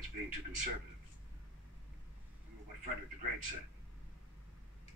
That's being too conservative. Remember what Frederick the Great said.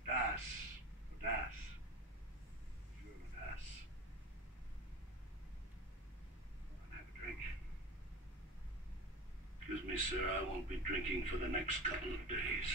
Das, das, das. On, have a drink. Excuse me, sir, I won't be drinking for the next couple of days.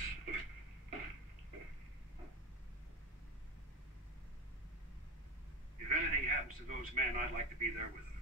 If anything happens to those men, I'd like to be there with them.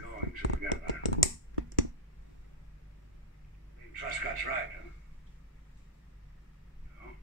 Going, about it. I mean, Truscott's right, huh? No?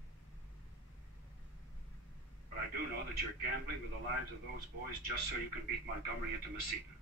But I do know that you're gambling with the lives of those boys just so you can beat Montgomery into Messina.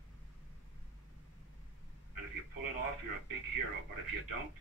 And if you pull it off, you're a big hero. But if you don't,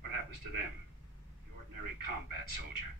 what happens to them? The ordinary combat soldier.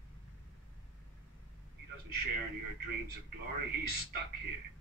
He doesn't share in your dreams of glory. He's stuck here.